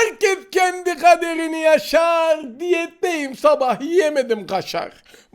Herkes kendi kaderini yaşar. Diyetteyim sabah yiyemedim kaşar.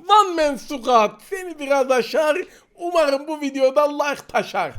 One man squat seni biraz aşar. Umarım bu videoda like taşar.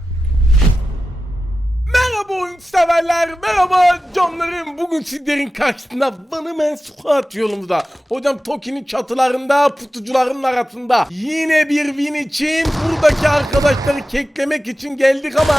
Merhaba oyun severler, merhaba canlarım. Bugün sizlerin karşısında One Man Squat yolumuzda. Hocam Toki'nin çatılarında, putucuların arasında. Yine bir win için buradaki arkadaşları keklemek için geldik ama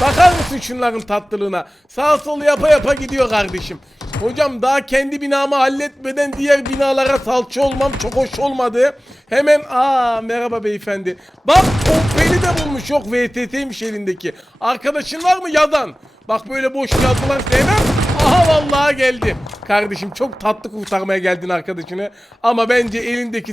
bakar mısın şunların tatlılığına? Sağ sol yapa yapa gidiyor kardeşim. Hocam daha kendi binamı halletmeden diğer binalara salça olmam çok hoş olmadı. Hemen aa merhaba beyefendi. Bak pompeli de bulmuş yok VTT'ymiş elindeki. Arkadaşın var mı yadan? Bak böyle boş yazılar sevmem. Vallahi geldi. Kardeşim çok tatlı kurtarmaya geldin arkadaşını. Ama bence elindeki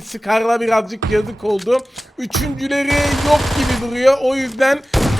skarla birazcık yazık oldu. Üçüncüleri yok gibi duruyor. O yüzden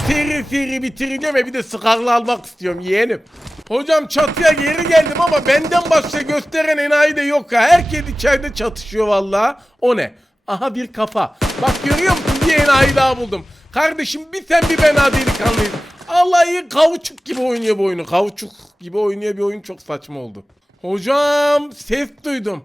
seri seri bitireceğim ve bir de skarla almak istiyorum yeğenim. Hocam çatıya geri geldim ama benden başka gösteren enayi de yok ha. Herkes içeride çatışıyor vallahi. O ne? Aha bir kafa. Bak görüyor musun? Bir enayi daha buldum. Kardeşim bir sen bir ben delikanlıyız. Allah'ı kavuçuk gibi oynuyor bu oyunu. Kavuçuk gibi oynuyor bir oyun çok saçma oldu. Hocam ses duydum.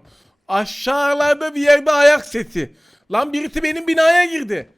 Aşağılarda bir yerde ayak sesi. Lan birisi benim binaya girdi.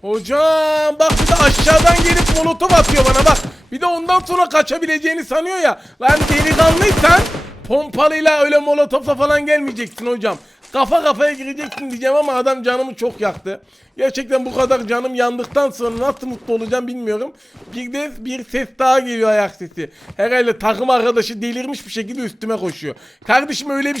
Hocam bak bir de aşağıdan gelip molotof atıyor bana bak. Bir de ondan sonra kaçabileceğini sanıyor ya. Lan delikanlıysan pompalıyla öyle molotofla falan gelmeyeceksin hocam. Kafa kafaya gireceksin diyeceğim ama adam canımı çok yaktı. Gerçekten bu kadar canım yandıktan sonra nasıl mutlu olacağım bilmiyorum. Bir de bir ses daha geliyor ayak sesi. Herhalde takım arkadaşı delirmiş bir şekilde üstüme koşuyor. Kardeşim öyle bir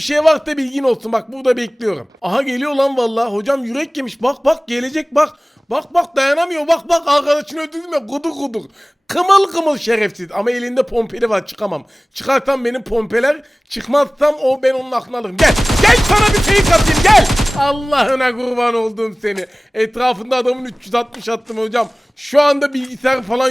şey varsa bilgin olsun bak burada bekliyorum. Aha geliyor lan vallahi hocam yürek yemiş bak bak gelecek bak. Bak bak dayanamıyor bak bak arkadaşını öldürdüm ya gudur gudur. Kımıl kımıl şerefsiz ama elinde pompeli var çıkamam. Çıkarsam benim pompeler çıkmazsam o ben onun aklını alırım. Gel gel sana bir şey atayım gel. Allah'ına kurban oldum seni. Etrafında adamın 360 attım hocam. Şu anda bilgisayar falan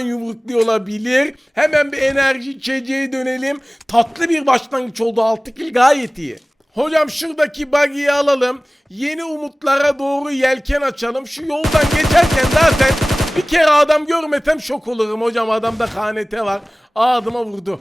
yumrukluyor olabilir. Hemen bir enerji içeceğe dönelim. Tatlı bir başlangıç oldu 6 kill gayet iyi. Hocam şuradaki buggy'i alalım. Yeni umutlara doğru yelken açalım. Şu yoldan geçerken zaten bir kere adam görmesem şok olurum hocam. Adamda KNT var. Ağzıma vurdu.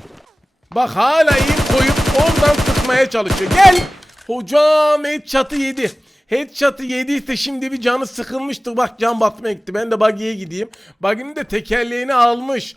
Bak hala iyi koyup ondan sıkmaya çalışıyor. Gel. Hocam headshot'ı yedi. Headshot'ı yediyse şimdi bir canı sıkılmıştır. Bak can batmaya gitti. Ben de buggy'ye gideyim. Buggy'nin de tekerleğini almış.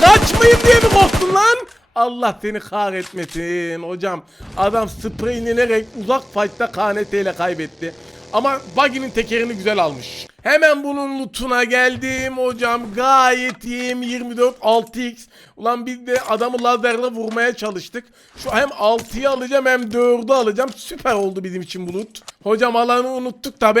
Kaçmayayım diye mi korktun lan? Allah seni kahretmesin hocam. Adam spreylenerek uzak fight'ta KNT ile kaybetti. Ama buggy'nin tekerini güzel almış. Hemen bunun lootuna geldim hocam. Gayet iyiyim 24 6x. Ulan biz de adamı lazerle vurmaya çalıştık. Şu hem 6'yı alacağım hem 4'ü alacağım. Süper oldu bizim için bu loot. Hocam alanı unuttuk tabi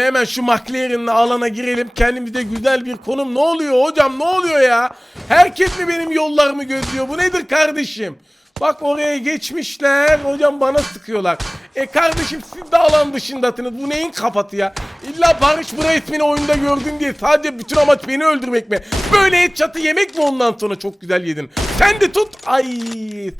hemen şu McLaren'le alana girelim. Kendimize güzel bir konum. Ne oluyor hocam ne oluyor ya? Herkes mi benim yollarımı gözlüyor? Bu nedir kardeşim? Bak oraya geçmişler. Hocam bana sıkıyorlar. E kardeşim siz de alan dışındasınız. Bu neyin kafası ya? İlla Barış bu resmini oyunda gördün diye sadece bütün amaç beni öldürmek mi? Böyle headshot'ı yemek mi ondan sonra çok güzel yedin? Sen de tut. Ay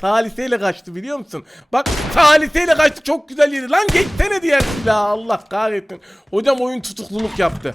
saliseyle kaçtı biliyor musun? Bak saliseyle kaçtı çok güzel yedi. Lan geçsene diğer silahı Allah kahretsin. Hocam oyun tutukluluk yaptı.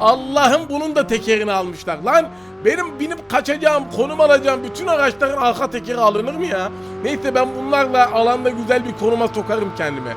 Allah'ım bunun da tekerini almışlar. Lan benim binip kaçacağım, konum alacağım bütün araçların arka tekeri alınır mı ya? Neyse ben bunlarla alanda güzel bir konuma sokarım kendime.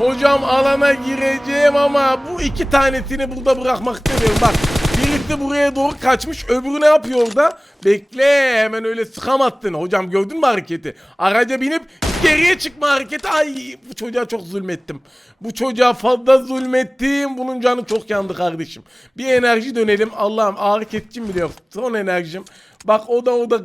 Hocam alana gireceğim ama bu iki tanesini burada bırakmak istemiyorum. Bak birisi buraya doğru kaçmış öbürü ne yapıyor orada? Bekle hemen öyle sıkamazsın. Hocam gördün mü hareketi? Araca binip geriye çıkma hareketi. Ay bu çocuğa çok zulmettim. Bu çocuğa fazla zulmettim. Bunun canı çok yandı kardeşim. Bir enerji dönelim. Allah'ım ağrı kesicim bile yok. Son enerjim. Bak o da o da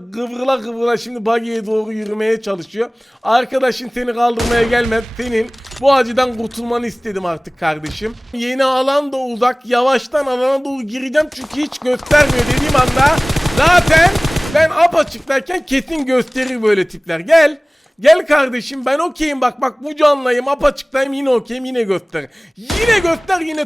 kıvrıla kıvrıla şimdi buggy'e doğru yürümeye çalışıyor. Arkadaşın seni kaldırmaya gelmez. Senin bu acıdan kurtulmanı istedim artık kardeşim. Yeni alan da uzak. Yavaştan alana doğru gireceğim çünkü hiç göstermiyor dediğim anda zaten ben apaçıktayken kesin gösterir böyle tipler. Gel. Gel kardeşim ben okeyim bak bak bu canlıyım apaçıktayım yine okeyim yine göster. Yine göster yine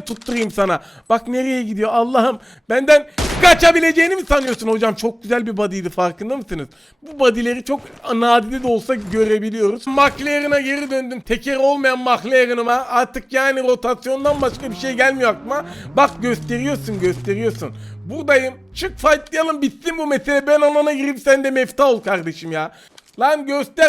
tutturayım sana. Bak nereye gidiyor Allah'ım benden kaçabileceğini mi sanıyorsun hocam? Çok güzel bir body'ydi farkında mısınız? Bu body'leri çok nadide de olsa görebiliyoruz. McLaren'a geri döndüm. Teker olmayan McLaren'ıma artık yani rotasyondan başka bir şey gelmiyor aklıma. Bak gösteriyorsun gösteriyorsun. Buradayım. Çık fightlayalım bitsin bu mesele. Ben alana girip sen de mefta ol kardeşim ya. Lan göster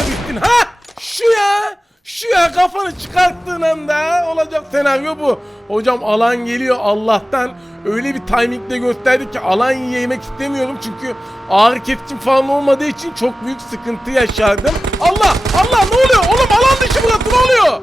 bittin. Ha! Şu ya. Şu ya kafanı çıkarttığın anda olacak senaryo bu. Hocam alan geliyor Allah'tan. Öyle bir timingle gösterdi ki alan yemek istemiyorum çünkü ağrı kesici falan olmadığı için çok büyük sıkıntı yaşardım. Allah! Allah ne oluyor? Oğlum alan dışı burası ne oluyor?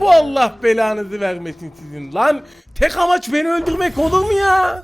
Bu Allah belanızı vermesin sizin lan. Tek amaç beni öldürmek olur mu ya?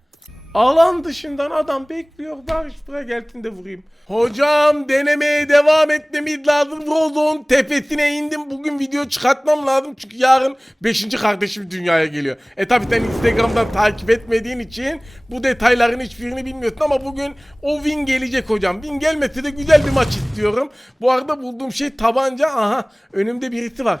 Alan dışından adam bekliyor. Barış buraya gelsin de vurayım. Hocam denemeye devam etmemiz lazım. Rozon tepesine indim. Bugün video çıkartmam lazım. Çünkü yarın 5. kardeşim dünyaya geliyor. E tabi sen Instagram'dan takip etmediğin için bu detayların hiçbirini bilmiyorsun. Ama bugün o win gelecek hocam. Win gelmese de güzel bir maç istiyorum. Bu arada bulduğum şey tabanca. Aha önümde birisi var.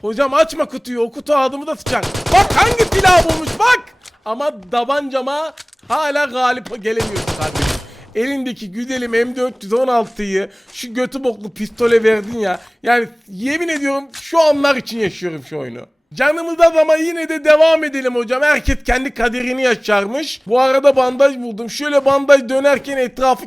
Hocam açma kutuyu. O kutu adımı da sıçar. Bak hangi silah bulmuş bak. Ama tabancama hala galip gelemiyorsun kardeşim. Elindeki güzelim M416'yı şu götü boklu pistole verdin ya. Yani yemin ediyorum şu anlar için yaşıyorum şu oyunu. Canımıza ama yine de devam edelim hocam. Herkes kendi kaderini yaşarmış. Bu arada bandaj buldum. Şöyle bandaj dönerken etrafı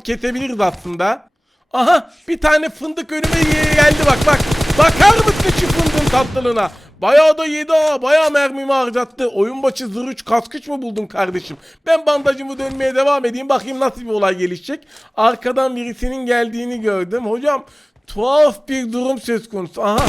kesebiliriz aslında. Aha bir tane fındık önüme geldi bak bak. Bakar mısın şu fındığın tatlılığına? Bayağı da yedi ha. Bayağı mermimi harcattı. Oyun başı zırh kaskıç mı buldun kardeşim? Ben bandajımı dönmeye devam edeyim. Bakayım nasıl bir olay gelişecek. Arkadan birisinin geldiğini gördüm. Hocam tuhaf bir durum söz konusu. Aha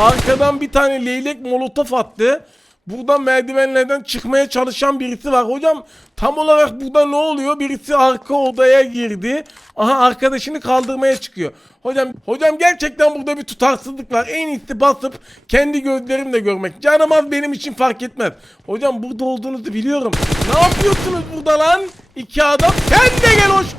arkadan bir tane leylek molotof attı. Buradan merdivenlerden çıkmaya çalışan birisi var. Hocam tam olarak burada ne oluyor? Birisi arka odaya girdi. Aha arkadaşını kaldırmaya çıkıyor. Hocam hocam gerçekten burada bir tutarsızlık var. En iyisi basıp kendi gözlerimle görmek. Canım az benim için fark etmez. Hocam burada olduğunuzu biliyorum. Ne yapıyorsunuz burada lan? İki adam. Sen de gel hoş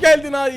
geldin. Ay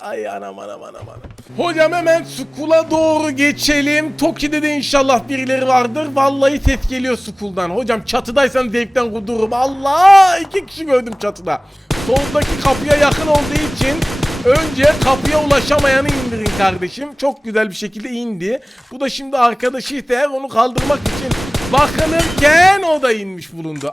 ay anam anam anam anam. Hocam hemen Skull'a doğru geçelim. Toki'de de inşallah birileri vardır. Vallahi ses geliyor Skull'dan. Hocam çatıdaysan zevkten kudururum. Allah iki kişi gördüm çatıda. Soldaki kapıya yakın olduğu için önce kapıya ulaşamayanı indirin kardeşim. Çok güzel bir şekilde indi. Bu da şimdi arkadaşı eğer onu kaldırmak için bakınırken o da inmiş bulundu.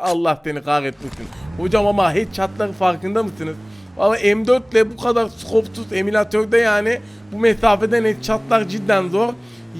Allah seni kahretmesin. Hocam ama headshotları farkında mısınız? Valla M4 ile bu kadar skopsuz emülatörde yani bu mesafeden headshotlar cidden zor.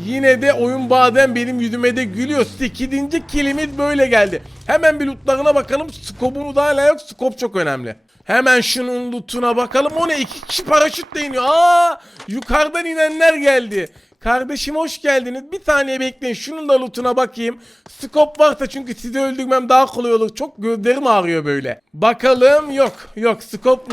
Yine de oyun bazen benim yüzüme de gülüyor. 8. kilimiz böyle geldi. Hemen bir lootlarına bakalım. Skopumuz hala yok. Skop çok önemli. Hemen şunun lootuna bakalım. O ne? İki kişi paraşütle iniyor. Aa, yukarıdan inenler geldi. Kardeşim hoş geldiniz. Bir saniye bekleyin. Şunun da lootuna bakayım. Skop varsa çünkü sizi öldürmem daha kolay olur. Çok gözlerim ağrıyor böyle. Bakalım yok. Yok skop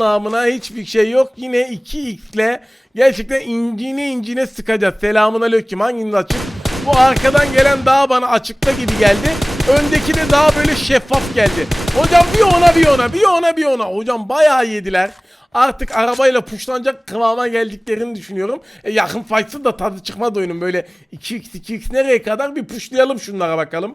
namına hiçbir şey yok. Yine 2x ile gerçekten incine incine sıkacağız. Selamun aleyküm. Hanginiz açık? Bu arkadan gelen daha bana açıkta gibi geldi. Öndeki de daha böyle şeffaf geldi. Hocam bir ona bir ona bir ona bir ona. Hocam bayağı yediler. Artık arabayla puşlanacak kıvama geldiklerini düşünüyorum. E, yakın fight'ın da tadı çıkmadı oyunun. Böyle 2x 2x nereye kadar bir puşlayalım şunlara bakalım.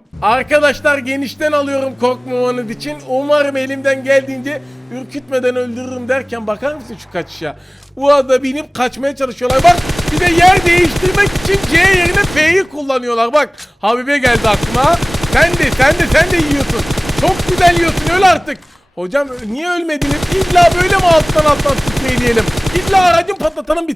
Arkadaşlar genişten alıyorum korkmamanız için. Umarım elimden geldiğince ürkütmeden öldürürüm derken bakar mısın şu kaçışa? Bu arada binip kaçmaya çalışıyorlar. Bak bir de yer değiştirmek için C yerine F'yi kullanıyorlar. Bak Habibe geldi aklıma. Sen de sen de sen de yiyorsun. Çok güzel yiyorsun öl artık. Hocam niye ölmediniz? İlla böyle mi alttan alttan spreyleyelim? İlla aracın patlatalım bir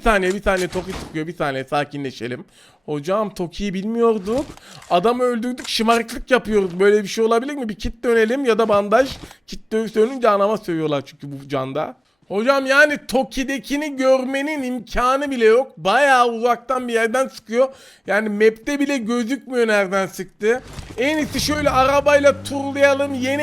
tane. Bir tane Toki sıkıyor. Bir tane sakinleşelim. Hocam Toki'yi bilmiyorduk. Adamı öldürdük. Şımarıklık yapıyoruz. Böyle bir şey olabilir mi? Bir kit dönelim ya da bandaj. Kit dönünce anama sövüyorlar çünkü bu canda. Hocam yani Toki'dekini görmenin imkanı bile yok. Bayağı uzaktan bir yerden sıkıyor. Yani map'te bile gözükmüyor nereden sıktı. En iyisi şöyle arabayla turlayalım. Yeni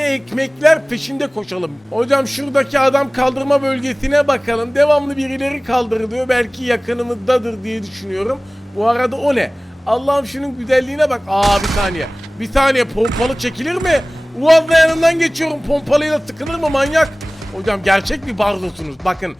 ekmekler peşinde koşalım. Hocam şuradaki adam kaldırma bölgesine bakalım. Devamlı birileri kaldırılıyor. Belki yakınımızdadır diye düşünüyorum. Bu arada o ne? Allah'ım şunun güzelliğine bak. Aa bir saniye. Bir saniye pompalı çekilir mi? Uazla yanından geçiyorum. Pompalıyla sıkılır mı manyak? Hocam gerçek bir barzosunuz. Bakın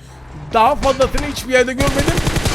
daha fazlasını hiçbir yerde görmedim.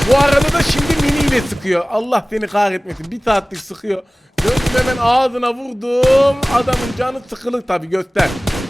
Bu arada da şimdi mini ile sıkıyor. Allah seni kahretmesin. Bir saatlik sıkıyor. Döndüm hemen ağzına vurdum. Adamın canı sıkılır tabi göster.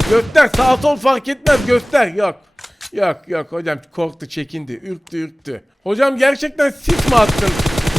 Göster sağ sol fark etmez göster. Yok. Yok yok hocam korktu çekindi. Ürktü ürktü. Hocam gerçekten sis mi attın?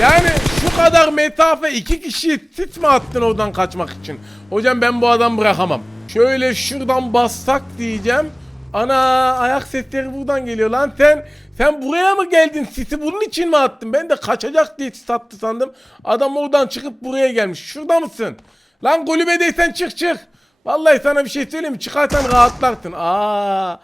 Yani şu kadar mesafe iki kişi sis mi attın oradan kaçmak için? Hocam ben bu adamı bırakamam. Şöyle şuradan bassak diyeceğim. Ana ayak sesleri buradan geliyor lan sen Sen buraya mı geldin? Sisi bunun için mi attın? Ben de kaçacak diye sis attı sandım. Adam oradan çıkıp buraya gelmiş. Şurada mısın? Lan kulübedeysen çık çık. Vallahi sana bir şey söyleyeyim mi? Çıkarsan rahatlarsın. Aa,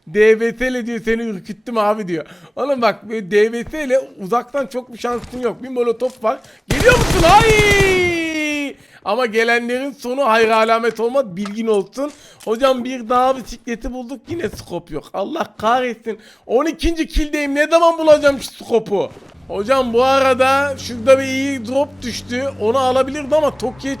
DVS ile diyor seni ürküttüm abi diyor. Oğlum bak DVS ile uzaktan çok bir şansın yok. Bir molotof var. Geliyor musun? Ay! Ama gelenlerin sonu hayır alamet olmaz bilgin olsun. Hocam bir dağ bisikleti bulduk yine skop yok. Allah kahretsin. 12. kildeyim ne zaman bulacağım şu skopu? Hocam bu arada şurada bir iyi drop düştü. Onu alabilirdi ama Tokyo'ya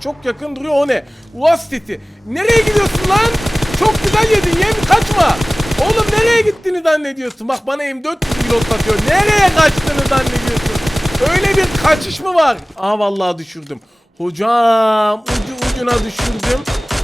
çok yakın duruyor. O ne? Uaz seti. Nereye gidiyorsun lan? Çok güzel yedin. Yem kaçma. Oğlum nereye gittiğini zannediyorsun? Bak bana M4 pilot atıyor. Nereye kaçtığını zannediyorsun? Öyle bir kaçış mı var? Aa vallahi düşürdüm. Hocam ucu ucuna düşürdüm.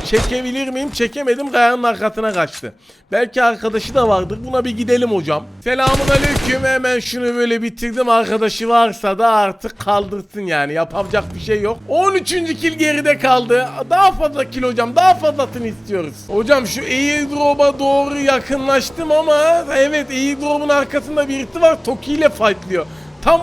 Çekebilir miyim? Çekemedim. Kayanın arkasına kaçtı. Belki arkadaşı da vardır. Buna bir gidelim hocam. Selamun aleyküm. Hemen şunu böyle bitirdim. Arkadaşı varsa da artık kaldırsın yani. Yapacak bir şey yok. 13. kil geride kaldı. Daha fazla kil hocam. Daha fazlasını istiyoruz. Hocam şu airdrop'a doğru yakınlaştım ama evet airdrop'un arkasında birisi var. Toki ile fightlıyor. Tam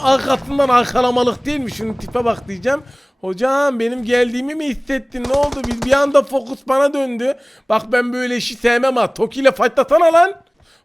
arkasından arkalamalık değil mi? Şunun tipe bak diyeceğim. Hocam benim geldiğimi mi hissettin? Ne oldu? Biz bir anda fokus bana döndü. Bak ben böyle işi sevmem ha. Toki ile fightlasana lan.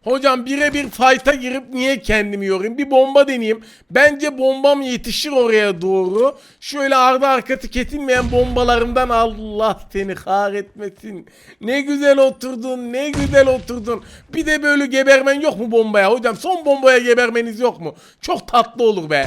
Hocam birebir fight'a girip niye kendimi yorayım? Bir bomba deneyeyim. Bence bombam yetişir oraya doğru. Şöyle ardı arkası kesilmeyen bombalarımdan Allah seni kahretmesin. Ne güzel oturdun, ne güzel oturdun. Bir de böyle gebermen yok mu bombaya? Hocam son bombaya gebermeniz yok mu? Çok tatlı olur be.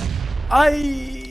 Ay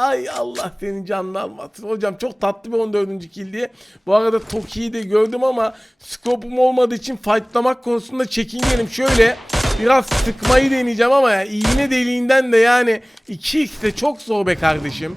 Ay Allah senin canını almasın. Hocam çok tatlı bir 14. kill diye. Bu arada Toki'yi de gördüm ama skopum olmadığı için fightlamak konusunda çekingenim. Şöyle biraz sıkmayı deneyeceğim ama ya, iğne deliğinden de yani 2x de çok zor be kardeşim.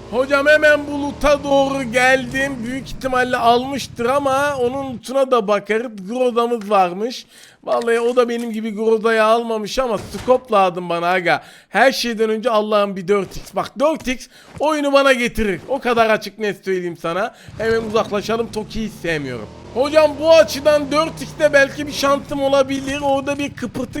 Hocam hemen bu loot'a doğru geldim. Büyük ihtimalle almıştır ama onun loot'una da bakarız. Groza'mız varmış. Vallahi o da benim gibi Groza'yı almamış ama scope lazım bana aga. Her şeyden önce Allah'ın bir 4x. Bak 4x oyunu bana getirir. O kadar açık net söyleyeyim sana. Hemen uzaklaşalım. Toki'yi sevmiyorum. Hocam bu açıdan 4x'te belki bir şansım olabilir. Orada bir kıpırtı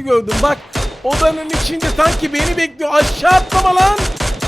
gördüm. Bak odanın içinde sanki beni bekliyor. Aşağı atlama lan.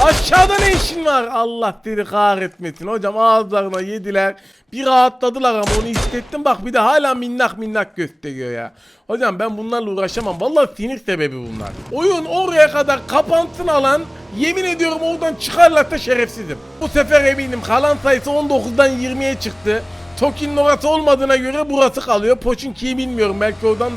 Aşağıda ne işin var? Allah dedi kahretmesin. Hocam ağızlarına yediler. Bir rahatladılar ama onu hissettim. Bak bir de hala minnak minnak gösteriyor ya. Hocam ben bunlarla uğraşamam. Vallahi sinir sebebi bunlar. Oyun oraya kadar kapansın alan. Yemin ediyorum oradan çıkarlarsa şerefsizim. Bu sefer eminim kalan sayısı 19'dan 20'ye çıktı. Toki'nin orası olmadığına göre burası kalıyor. Poçinki'yi bilmiyorum. Belki oradan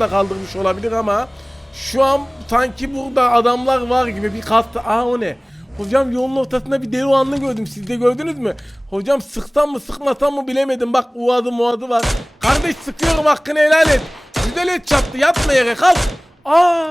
da kaldırmış olabilir ama şu an sanki burada adamlar var gibi bir kastı. Aa o ne? Hocam yolun ortasında bir deli anlı gördüm. Siz de gördünüz mü? Hocam sıksam mı sıkmasam mı bilemedim. Bak uadı muadı var. Kardeş sıkıyorum hakkını helal et. Güzel et çattı. Yatma yere kalk. Aa!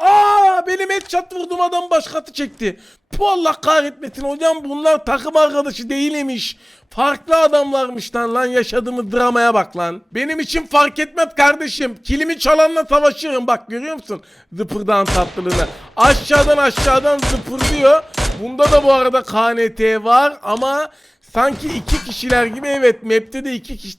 Aa benim headshot vurdum adam başkası çekti. Bu Allah kahretmesin hocam bunlar takım arkadaşı değilmiş. Farklı adamlarmış lan lan yaşadığımız dramaya bak lan. Benim için fark etmez kardeşim. Kilimi çalanla savaşırım bak görüyor musun? Zıpırdan tatlılığını. Aşağıdan aşağıdan zıpırlıyor. Bunda da bu arada KNT var ama Sanki iki kişiler gibi evet map'te de iki kişi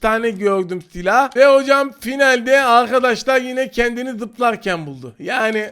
tane gördüm silah. Ve hocam finalde arkadaşlar yine kendini zıplarken buldu. Yani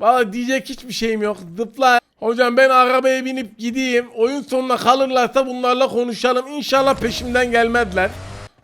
Valla diyecek hiçbir şeyim yok. Zıpla. Hocam ben arabaya binip gideyim. Oyun sonuna kalırlarsa bunlarla konuşalım. İnşallah peşimden gelmezler.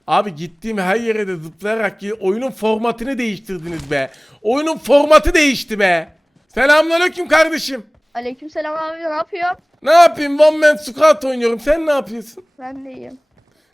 Abi gittiğim her yere de zıplayarak ki oyunun formatını değiştirdiniz be. Oyunun formatı değişti be. Selamünaleyküm kardeşim. Aleykümselam abi ne yapıyor? Ne yapayım? One Man Squad oynuyorum. Sen ne yapıyorsun? Ben de iyiyim.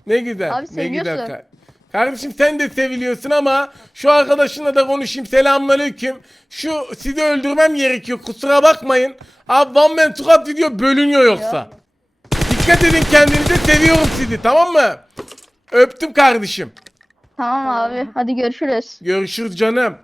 Ne güzel. Abi ne seviyorsun. güzel. Kar- Kardeşim sen de seviliyorsun ama şu arkadaşınla da konuşayım. Selamünaleyküm. Şu sizi öldürmem gerekiyor. Kusura bakmayın. Abi One Man Squad video bölünüyor yoksa. Ya. Dikkat edin kendinize. Seviyorum sizi. Tamam mı? Öptüm kardeşim. Tamam abi hadi görüşürüz. Görüşürüz canım.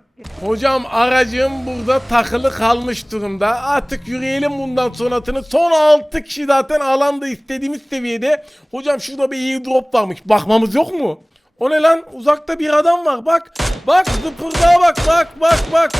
Hocam aracım burada takılı kalmış durumda. Artık yürüyelim bundan sonrasını. Son 6 kişi zaten alanda istediğimiz seviyede. Hocam şurada bir iyi drop varmış. Bakmamız yok mu? O ne lan? Uzakta bir adam var. Bak. Bak zıpırdağa bak. Bak bak bak.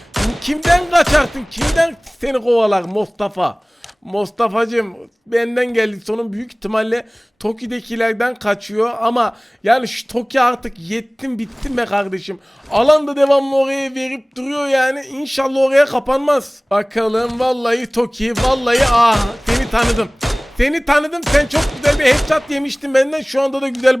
Kimden kaçarsın? Kimden seni kovalar Mustafa? Mustafa'cığım benden geldi sonun büyük ihtimalle Toki'dekilerden kaçıyor ama yani şu Toki artık yettim bittim be kardeşim. Alan da devamlı oraya verip duruyor yani inşallah oraya kapanmaz. Bakalım vallahi Toki vallahi ah seni tanıdım. Seni tanıdım sen çok güzel bir headshot yemiştin benden şu anda da güzel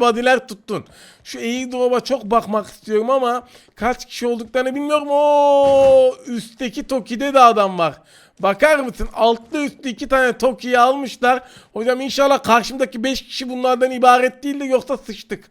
body'ler tuttun. Şu airdrop'a çok bakmak istiyorum ama kaç kişi olduklarını bilmiyorum. Oo üstteki Toki'de de adam var. Bakar mısın? Altlı üstlü iki tane Toki'yi almışlar. Hocam inşallah karşımdaki 5 kişi bunlardan ibaret değil de yoksa sıçtık.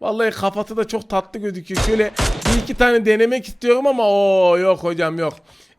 Vallahi kafası da çok tatlı gözüküyor. Şöyle bir iki tane denemek istiyorum ama o yok hocam yok.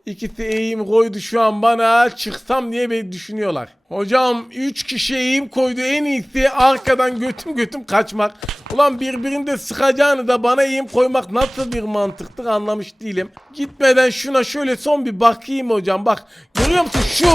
İkisi eğim koydu şu an bana çıksam diye bir düşünüyorlar. Hocam 3 kişi eğim koydu en iyisi arkadan götüm götüm kaçmak. Ulan birbirinde sıkacağını da bana eğim koymak nasıl bir mantıktır anlamış değilim. Gitmeden şuna şöyle son bir bakayım hocam bak. Görüyor musun şu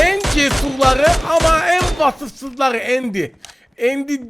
en cesurları ama en vasıfsızları Endi. Endi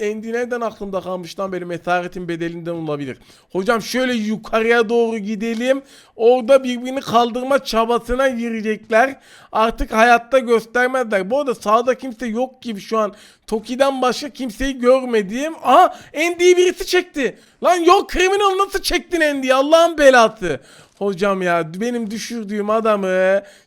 Endi nereden aklımda kalmış lan benim esaretin bedelinden olabilir. Hocam şöyle yukarıya doğru gidelim. Orada birbirini kaldırma çabasına girecekler. Artık hayatta göstermezler. Bu arada sağda kimse yok gibi şu an. Toki'den başka kimseyi görmediğim. Aha Endi'yi birisi çekti. Lan yok kriminal nasıl çektin Endi'yi Allah'ın belası. Hocam ya benim düşürdüğüm adamı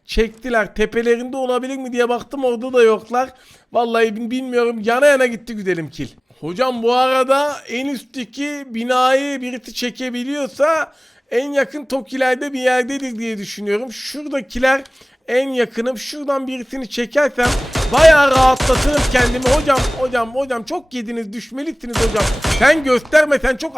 çektiler. Tepelerinde olabilir mi diye baktım orada da yoklar. Vallahi bilmiyorum yana yana gitti güzelim kil. Hocam bu arada en üstteki binayı birisi çekebiliyorsa en yakın Tokilerde bir yerdedir diye düşünüyorum. Şuradakiler en yakınım. Şuradan birisini çekersem bayağı rahatlatırım kendimi. Hocam hocam hocam çok yediniz düşmelisiniz hocam. Sen gösterme sen çok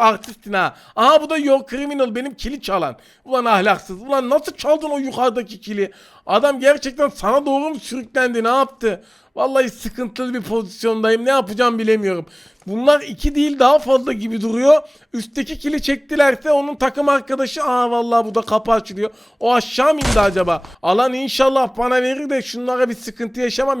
artistsin ha. Aha bu da Yo Criminal benim kili çalan. Ulan ahlaksız. Ulan nasıl çaldın o yukarıdaki kili? Adam gerçekten sana doğru mu sürüklendi ne yaptı? Vallahi sıkıntılı bir pozisyondayım. Ne yapacağım bilemiyorum. Bunlar iki değil daha fazla gibi duruyor. Üstteki kili çektilerse onun takım arkadaşı aa vallahi bu da kapı açılıyor. O aşağı mı indi acaba? Alan inşallah bana verir de şunlara bir sıkıntı yaşamam.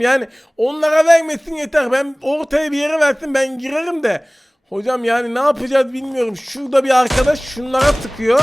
Yani onlara vermesin yeter. Ben ortaya bir yere versin ben girerim de. Hocam yani ne yapacağız bilmiyorum. Şurada bir arkadaş şunlara sıkıyor.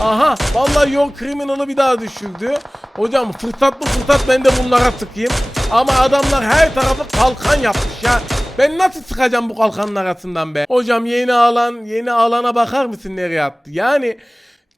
Aha vallahi yol kriminalı bir daha düşürdü. Hocam fırsat bu fırsat ben de bunlara sıkayım. Ama adamlar her tarafı kalkan yapmış ya. Ben nasıl sıkacağım bu kalkanın arasından be? Hocam yeni alan yeni alana bakar mısın nereye attı? Yani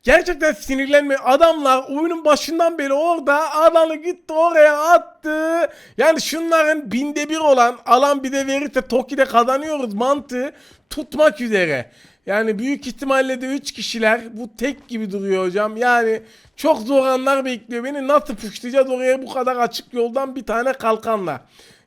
Gerçekten sinirlenme. Adamlar oyunun başından beri orada alanı gitti oraya attı. Yani şunların binde bir olan alan bir de verirse Toki'de kazanıyoruz mantığı tutmak üzere. Yani büyük ihtimalle de 3 kişiler bu tek gibi duruyor hocam. Yani çok zor anlar bekliyor. Beni nasıl puşlayacağız oraya bu kadar açık yoldan bir tane kalkanla.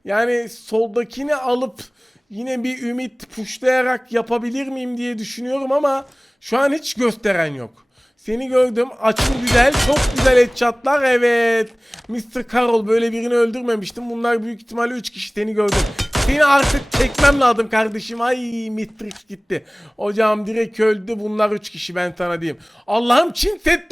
Yani soldakini alıp yine bir ümit puşlayarak yapabilir miyim diye düşünüyorum ama şu an hiç gösteren yok. Seni gördüm. Açın güzel. Çok güzel headshotlar. Evet. Mr. Carol böyle birini öldürmemiştim. Bunlar büyük ihtimalle 3 kişi seni gördüm. Seni artık çekmem lazım kardeşim. Ay Mistrix gitti. Hocam direkt öldü. Bunlar 3 kişi ben sana diyeyim. Allah'ım Çin set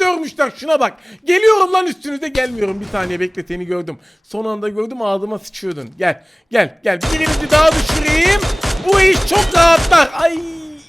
dörmüşler. Şuna bak. Geliyorum lan üstünüze gelmiyorum. Bir saniye bekle seni gördüm. Son anda gördüm ağzıma sıçıyordun. Gel. Gel. Gel. Birinizi daha düşüreyim. Bu iş çok rahatlar. Ay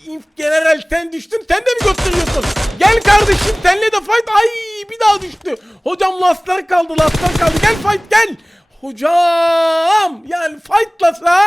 İnf General sen düştün sen de mi gösteriyorsun? Gel kardeşim senle de fight. Ay bir daha düştü. Hocam lastlar kaldı lastlar kaldı. Gel fight gel. Hocam! Yani fightlasa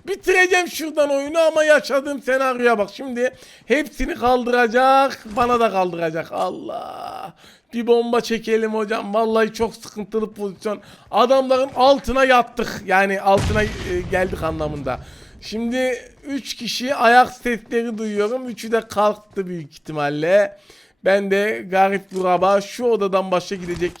bitireceğim şuradan oyunu ama yaşadığım senaryoya bak. Şimdi hepsini kaldıracak bana da kaldıracak. Allah! Bir bomba çekelim hocam. Vallahi çok sıkıntılı pozisyon. Adamların altına yattık. Yani altına e, geldik anlamında. Şimdi 3 kişi ayak sesleri duyuyorum. Üçü de kalktı büyük ihtimalle. Ben de garip duraba şu odadan başka gidecek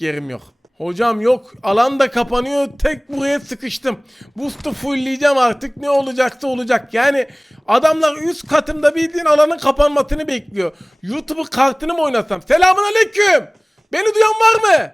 yerim yok. Hocam yok alan da kapanıyor tek buraya sıkıştım. Boost'u fullleyeceğim artık ne olacaksa olacak. Yani adamlar üst katımda bildiğin alanın kapanmasını bekliyor. YouTube'u kartını mı oynasam? Selamun aleyküm. Beni duyan var mı?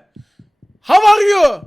How are you?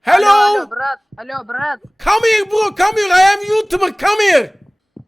Hello. Hello, Brad. Hello, Brad. Come here bro, come here. I am YouTuber, come here.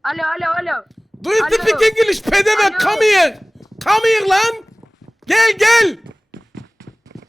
Alo, alo, alo. Do you speak English? Pedeve, come here. Come here lan. Gel, gel.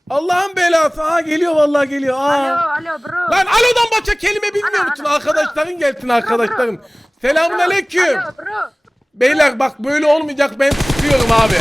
Allah'ın belası. Aa geliyor vallahi geliyor. Aa. Alo alo bro. Lan alodan başka kelime bilmiyor musun? Alo, arkadaşların gelsin arkadaşların. Selamun aleyküm. Alo bro. Beyler bak böyle olmayacak ben tutuyorum abi.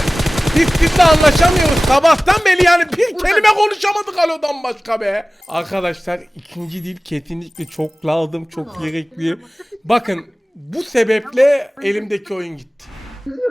Biz sizle anlaşamıyoruz sabahtan beri yani bir kelime konuşamadık alodan başka be. Arkadaşlar ikinci dil kesinlikle çok lazım çok gerekli. Bakın bu sebeple elimdeki oyun gitti.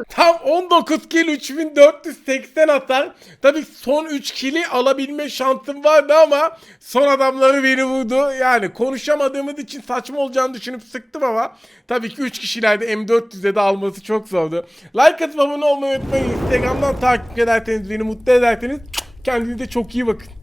Tam 19 kill 3480 atar. Tabi son 3 kill'i alabilme şansım vardı ama son adamları beni vurdu. Yani konuşamadığımız için saçma olacağını düşünüp sıktım ama tabii ki 3 kişilerde M400'e de alması çok zordu. Like atıp abone olmayı unutmayın. Instagram'dan takip ederseniz beni mutlu ederseniz kendinize çok iyi bakın.